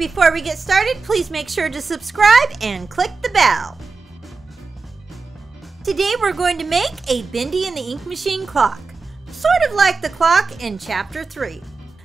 before we get started, please make sure to subscribe and click the bell. Today we're going to make a Bendy and the Ink Machine clock, sort of like the clock in Chapter 3.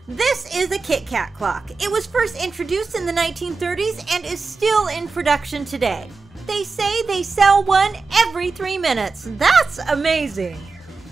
This is a Kit Kat clock. It was first introduced in the 1930s and is still in production today. They say they sell one every three minutes. That's amazing.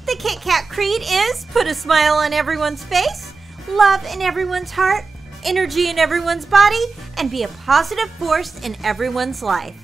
The Kit Kat creed is put a smile on everyone's face, love in everyone's heart, energy in everyone's body, and be a positive force in everyone's life.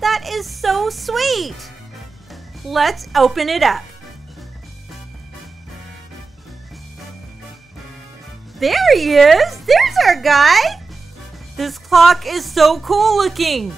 That is so sweet. Let's open it up. There he is. There's our guy. This clock is so cool looking.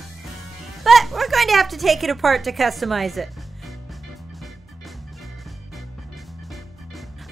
But we're going to have to take it apart to customize it.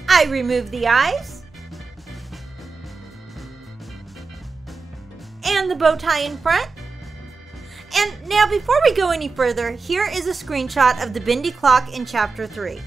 I remove the eyes. And the bow tie in front. And now before we go any further, here is a screenshot of the Bendy clock in chapter 3.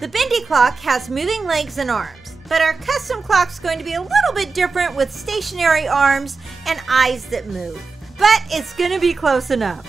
The Bendy clock has moving legs and arms, but our custom clock is going to be a little bit different with stationary arms and eyes that move. But it's going to be close enough.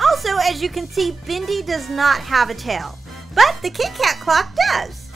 Also, as you can see, Bendy does not have a tail, but the Kit Kat clock does.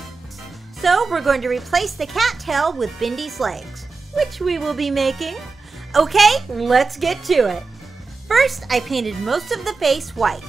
So we're going to replace the cat tail with Bendy's legs, which we will be making. Okay, let's get to it. First, I painted most of the face white.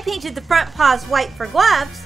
I painted the front paws white for gloves.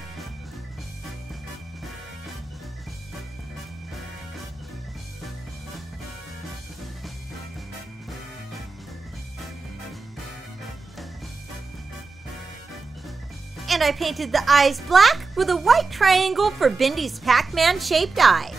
And I painted the eyes black with a white triangle for Bendy's Pac-Man shaped eyes.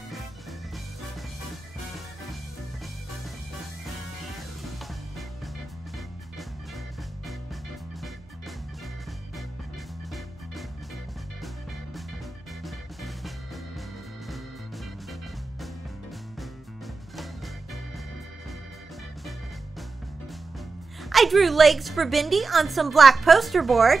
I drew legs for Bendy on some black poster board.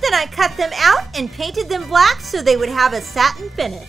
Then I cut them out and painted them black so they would have a satin finish.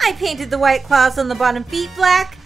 I painted the white claws on the bottom feet black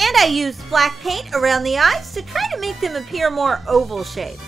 and I used black paint around the eyes to try to make them appear more oval shaped.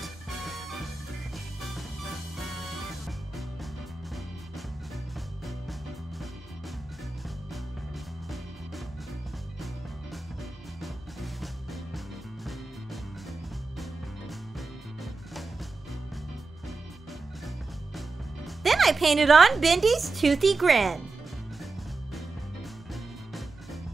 Then I painted on Bendy's toothy grin.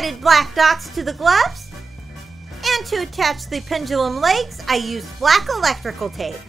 Added black dots to the gloves. And to attach the pendulum legs, I used black electrical tape.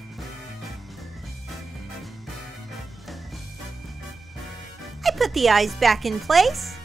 I put the eyes back in place.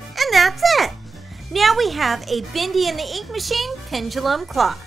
And that's it. Now we have a Bendy and the Ink Machine pendulum clock.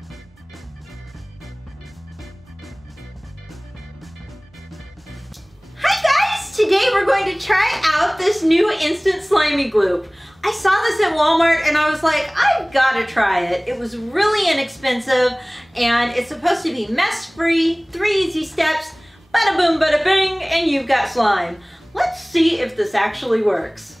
Try out this new Instant Slimy Glue. I saw this at Walmart and I was like, I've got to try it. It was really inexpensive and it's supposed to be mess-free, three easy steps, bada boom, bada bing, and you've got slime. Let's see if this actually works.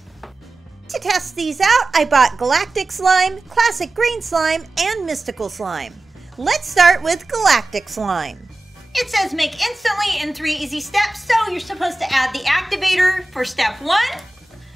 To test these out, I bought Galactic Slime, Classic Green Slime, and Mystical Slime. Let's start with Galactic Slime. It says make instantly in three easy steps. So you're supposed to add the activator for step one.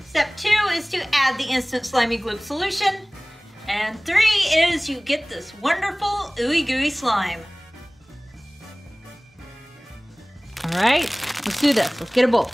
Step two is to add the instant slimy glue solution. And three is you get this wonderful ooey gooey slime. All right, let's do this. Let's get a bowl.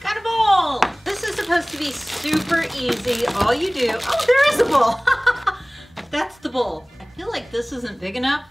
Got a bowl. This is supposed to be super easy. All you do, oh, there is a bowl. That's the bowl. I feel like this isn't big enough.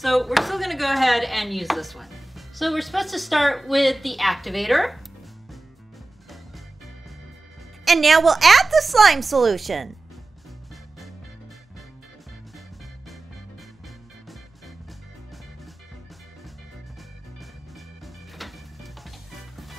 So we're still gonna go ahead and use this one. So we're supposed to start with the activator. And now we'll add the slime solution.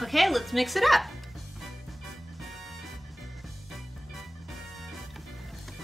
Okay, let's mix it up.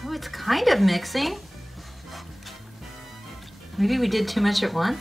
Oh, it's kind of mixing. Maybe we did too much at once.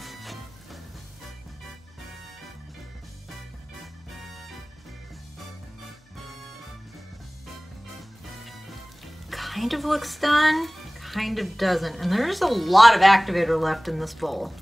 Kind of looks done, kind of doesn't. And there's a lot of activator left in this bowl.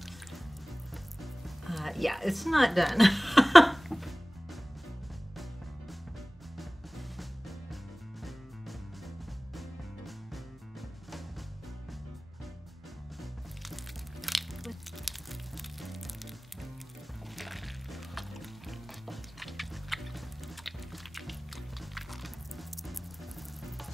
Uh, yeah, it's not done.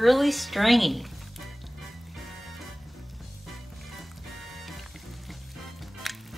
really stringy.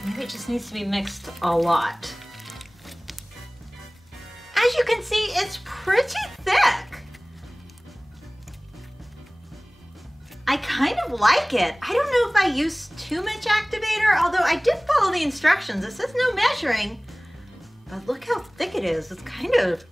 Maybe it just needs to be mixed a lot. As you can see, it's pretty thick. I kind of like it. I don't know if I used too much activator, although I did follow the instructions. It says no measuring, but look how thick it is. It's kind of,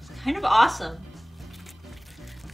it's kind of awesome.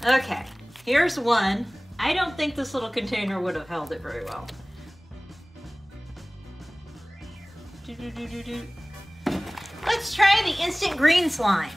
Okay, here's one. I don't think this little container would have held it very well. Let's try the instant green slime.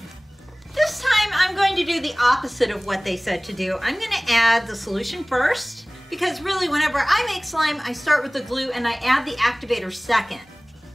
This time I'm going to do the opposite of what they said to do. I'm going to add the solution first because really whenever I make slime, I start with the glue and I add the activator second.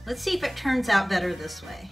Let's see if it turns out better this way.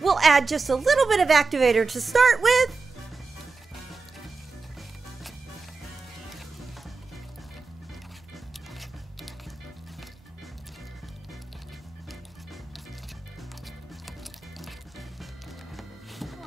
We'll add just a little bit of activator to start with.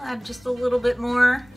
Add just a little bit more.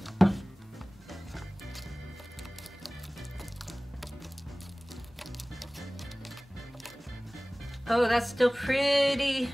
Oh, that's still pretty,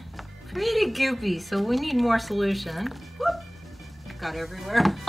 pretty goopy, so we need more solution. Whoop! Got everywhere.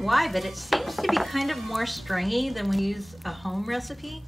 why, but it seems to be kind of more stringy than when you use a home recipe.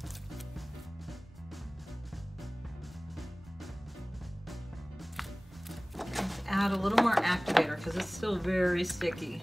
Let's add a little more activator because it's still very sticky.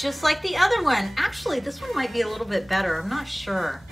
Just like the other one. Actually, this one might be a little bit better. I'm not sure.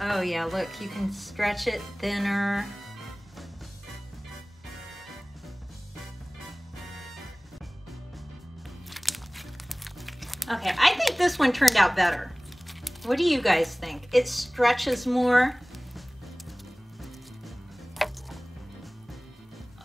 Oh yeah, look, you can stretch it thinner. Okay, I think this one turned out better. What do you guys think? It stretches more.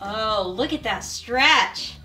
Oh, look at that stretch.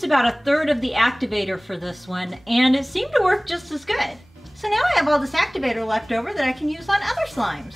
Used about a third of the activator for this one, and it seemed to work just as good. So now I have all this activator left over that I can use on other slimes.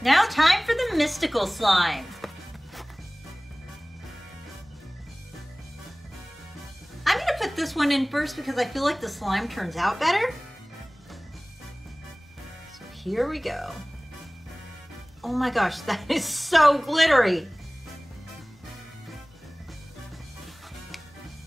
Now time for the mystical slime. I'm gonna put this one in first because I feel like the slime turns out better. So here we go. Oh my gosh, that is so glittery.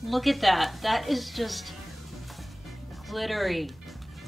Look at that. That is just glittery.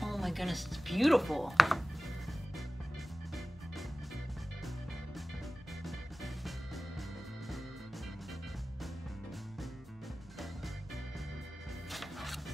Oh my goodness, it's beautiful.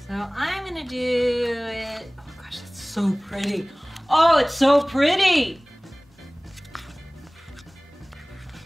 So I'm gonna do it. Oh gosh, that's so pretty. Oh, it's so pretty.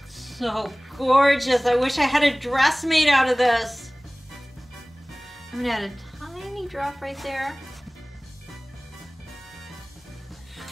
So gorgeous. I wish I had a dress made out of this. I'm gonna add a tiny drop right there.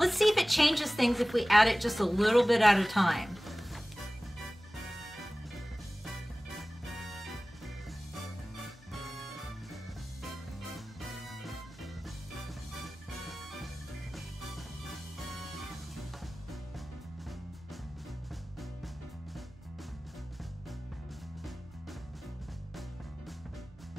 Let's see if it changes things if we add it just a little bit at a time.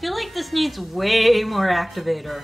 Feel like this needs way more activator.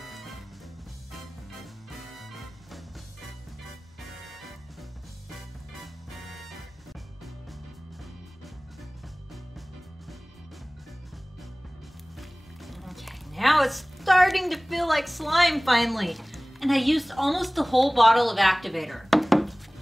Okay, now it's starting to feel like slime finally. And I used almost the whole bottle of activator.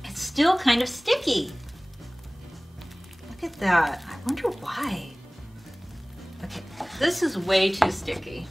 It's still kind of sticky. Look at that. I wonder why. Okay, this is way too sticky.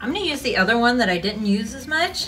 I'm gonna use the other one that I didn't use as much.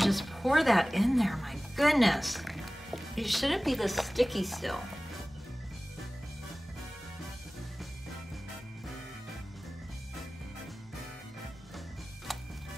Just pour that in there, my goodness. It shouldn't be this sticky still.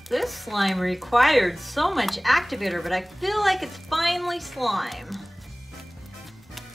This slime required so much activator, but I feel like it's finally slime.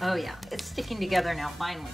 Oh yeah, it's sticking together now, finally.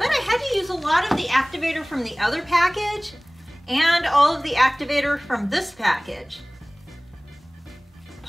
But I had to use a lot of the activator from the other package and all of the activator from this package.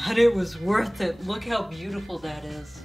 But it was worth it. Look how beautiful that is.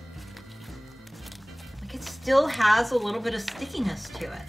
Like it still has a little bit of stickiness to it.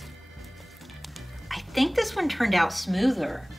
I think this one turned out smoother.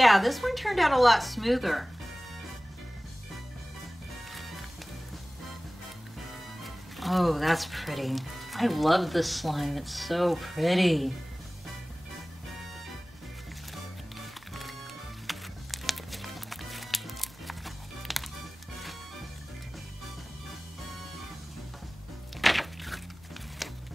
Yeah, this one turned out a lot smoother. Oh, that's pretty. I love this slime. It's so pretty.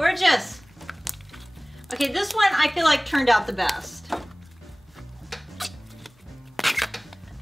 Gorgeous. Okay, this one I feel like turned out the best.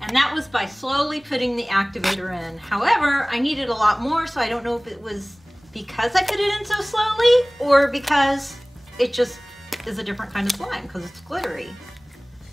And that was by slowly putting the activator in. However, I needed a lot more, so I don't know if it was because I put it in so slowly or because it just is a different kind of slime because it's glittery.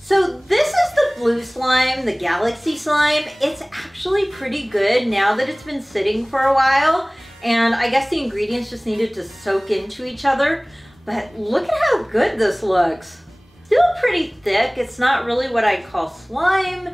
So this is the blue slime, the galaxy slime. It's actually pretty good now that it's been sitting for a while. And I guess the ingredients just needed to soak into each other. But look at how good this looks. Still pretty thick. It's not really what I'd call slime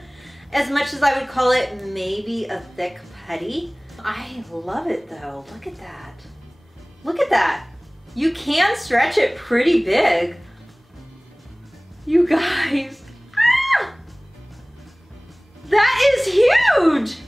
as much as I would call it maybe a thick putty. I love it though. Look at that. Look at that. You can stretch it pretty big. You guys. Ah! That is huge.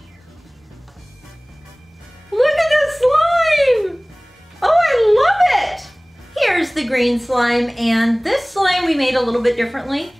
The green slime, and this slime we made a little bit differently.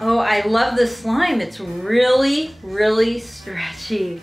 Oh, I love this slime. It's really, really stretchy.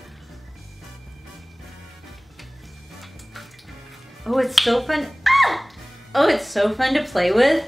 Oh, it's so fun. Ah! Oh, it's so fun to play with.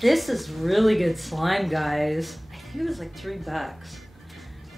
This is really good slime, guys. I think it was like three bucks.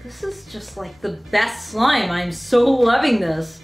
This is just like the best slime. I'm so loving this.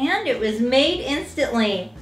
And it was made instantly.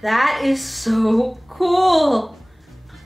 That is so cool.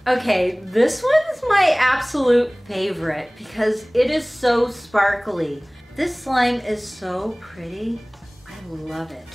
Okay, this one's my absolute favorite because it is so sparkly. This slime is so pretty. I love it.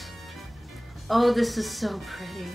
Oh, this is so pretty.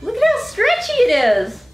Look at how stretchy it is.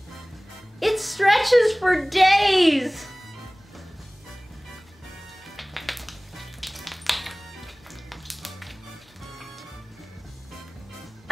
It stretches for days.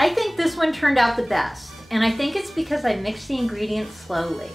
I think this one turned out the best, and I think it's because I mixed the ingredients slowly.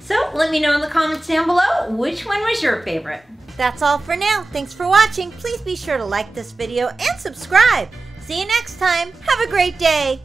So let me know in the comments down below which one was your favorite. That's all for now. Thanks for watching. Please be sure to like this video and subscribe. See you next time. Have a great day.